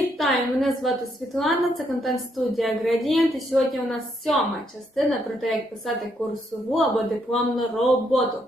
Вітаю! Мене звати Світлана, це контент-студія Gradient, і сьогодні у нас сьома частина про те, як писати курсову або дипломну роботу.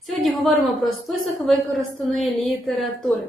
Сьогодні говоримо про список використаної літератури.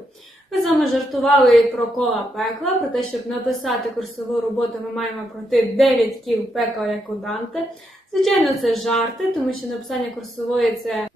Ми з вами жартували про кола пекла, про те, щоб написати курсову роботу, ми маємо пройти 9 кіл пекла як у Данте. Звичайно, це жарти, тому що написання курсової це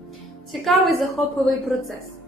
цікавий захопливий процес.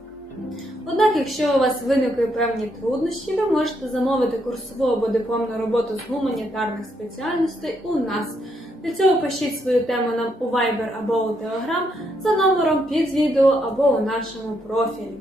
Однак, якщо у вас виникли певні труднощі, ви можете замовити курсову або дипломну роботу з гуманітарних спеціальностей у нас. Для цього пишіть свою тему нам у Viber або у Telegram за номером під відео або у нашому профілі.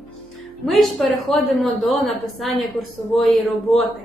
Ми ж переходимо до написання курсової роботи.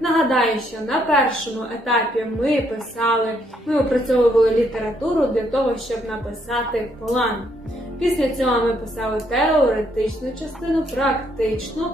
Нагадаю, що на першому етапі ми писали, ми опрацьовували літературу для того, щоб написати план. Після цього ми писали теоретичну частину, практичну,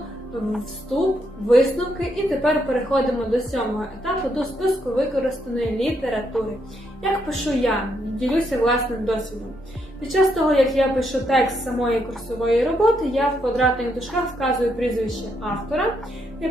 вступ, висновки, і тепер переходимо до сьомого етапу до списку використаної літератури. Як пишу я, ділюся власним досвідом. Під час того, як я пишу текст самої курсової роботи, я в квадратних дужках вказую прізвище автора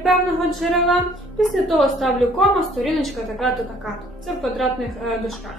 певного джерела. Після того ставлю кома, сторіночка така-то, така-то. Це в квадратних е, дужках.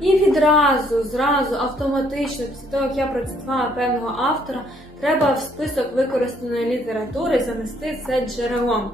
І відразу, зразу, автоматично, після того, як я процитувала певного автора, треба в список використаної літератури занести це джерелом.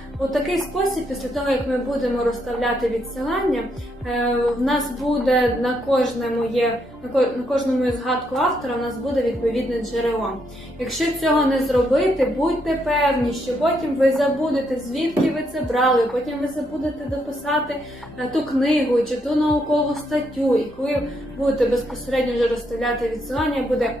У такий спосіб, після того, як ми будемо розставляти відсилання, е, в нас буде на кожному є на ко- на кожному згадку автора, в нас буде відповідне джерело. Якщо цього не зробити, будьте певні, що потім ви забудете, звідки ви це брали, потім ви забудете дописати е, ту книгу чи ту наукову статтю, і коли будете безпосередньо вже розставляти відсилання, буде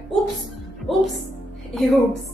упс, упс і упс.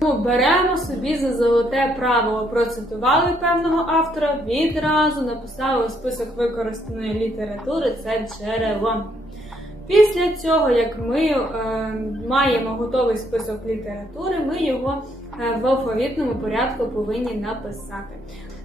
Тому беремо собі за золоте правило, процитували певного автора, відразу написали у список використаної літератури це джерело. Після цього, як ми е, маємо готовий список літератури, ми його е, в алфавітному порядку повинні написати.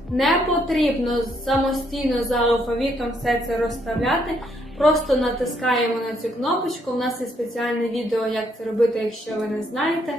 Не потрібно самостійно за алфавітом все це розставляти. Просто натискаємо на цю кнопочку. У нас є спеціальне відео, як це робити, якщо ви не знаєте.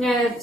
Е,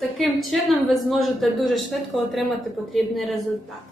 Таким чином ви зможете дуже швидко отримати потрібний результат.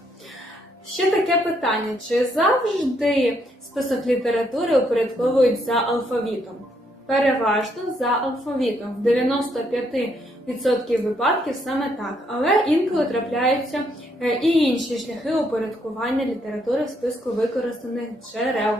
Ще таке питання: чи завжди список літератури упорядковують за алфавітом? Переважно за алфавітом. В 95% випадків саме так. Але інколи трапляються е, і інші шляхи упорядкування літератури в списку використаних джерел.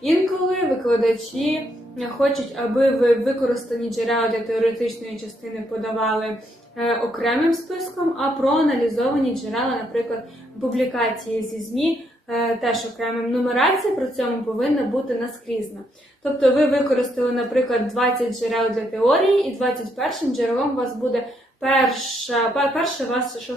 Інколи викладачі хочуть, аби ви використані джерела для теоретичної частини подавали е, окремим списком, а проаналізовані джерела, наприклад, публікації зі ЗМІ. е, Теж окремим нумерація при цьому повинна бути наскрізна. Тобто ви використали, наприклад, 20 джерел для теорії, і 21 джерелом у вас буде перша, перша ваша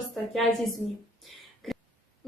стаття зі ЗМІ.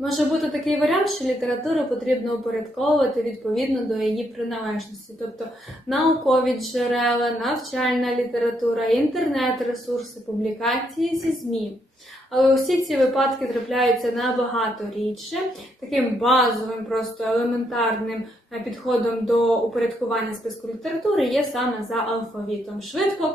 Може бути такий варіант, що літературу потрібно упорядковувати відповідно до її приналежності, тобто наукові джерела, навчальна література, інтернет-ресурси, публікації зі ЗМІ. Але усі ці випадки трапляються набагато рідше. Таким базовим, просто елементарним е, підходом до упорядкування списку літератури є саме за алфавітом. Швидко,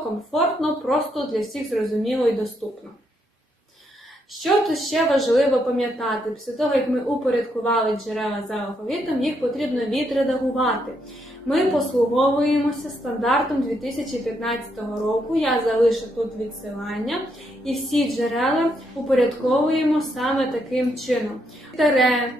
комфортно, просто для всіх зрозуміло і доступно. Що тут ще важливо пам'ятати? Після того, як ми упорядкували джерела за алфавітом, їх потрібно відредагувати. Ми послуговуємося стандартом 2015 року. Я залишу тут відсилання, і всі джерела упорядковуємо саме таким чином. Тере,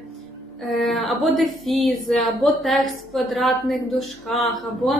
або дефізи, або текст в квадратних дужках, або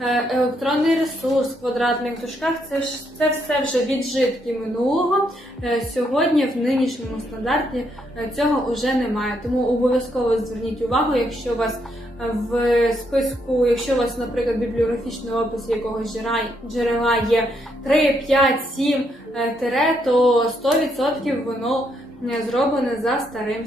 е, електронний ресурс в квадратних дужках. Це ж це все вже віджитки минулого. Е, Сьогодні в нинішньому стандарті е, цього вже немає. Тому обов'язково зверніть увагу, якщо у вас е, в списку, якщо у вас, наприклад, бібліографічний опис якогось джерела є 3, 5, 7 е, тире, то 100% воно е, зроблене за старим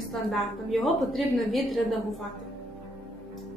стандартом. Його потрібно відредагувати.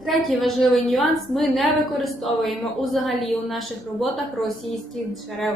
Третій важливий нюанс: ми не використовуємо взагалі у наших роботах російських джерел.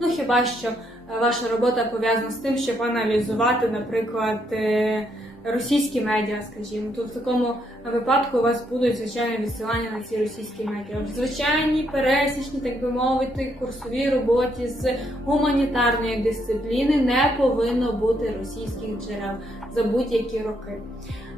Ну хіба що е, ваша робота пов'язана з тим, щоб аналізувати, наприклад, е, російські медіа, скажімо. То в такому випадку у вас будуть звичайно відсилання на ці російські медіа. В звичайній пересічній, так би мовити, курсовій роботі з гуманітарної дисципліни не повинно бути російських джерел за будь-які роки.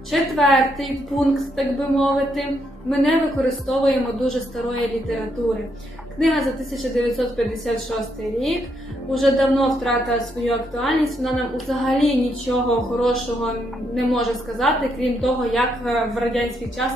Четвертий пункт, так би мовити, ми не використовуємо дуже старої літератури. Книга за 1956 рік уже давно втратила свою актуальність. Вона нам взагалі нічого хорошого не може сказати, крім того, як е, в радянський час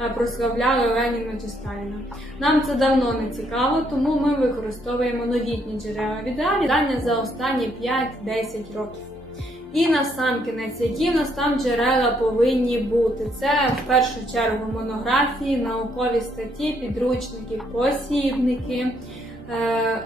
е, прославляли Леніна чи Сталіна. Нам це давно не цікаво, тому ми використовуємо новітні джерела. В ідеалі за останні 5-10 років. І на сам кінець, які в нас там джерела повинні бути. Це в першу чергу монографії, наукові статті, підручники, посібники, е,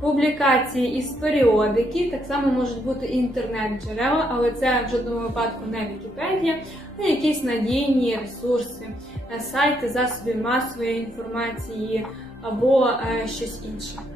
публікації із періодики. Так само можуть бути інтернет-джерела, але це в жодному випадку не Вікіпедія, а якісь надійні ресурси, е, сайти засобів масової інформації або е, щось інше.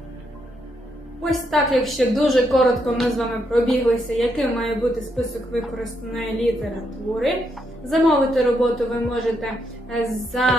Ось так, якщо дуже коротко ми з вами пробіглися, яким має бути список використаної літератури. Замовити роботу ви можете е, за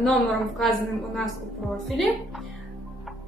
номером, вказаним у нас у профілі.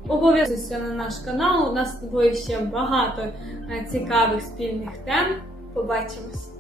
Обов'язуйся на наш канал. У нас з тобою ще багато е, цікавих спільних тем. Побачимось!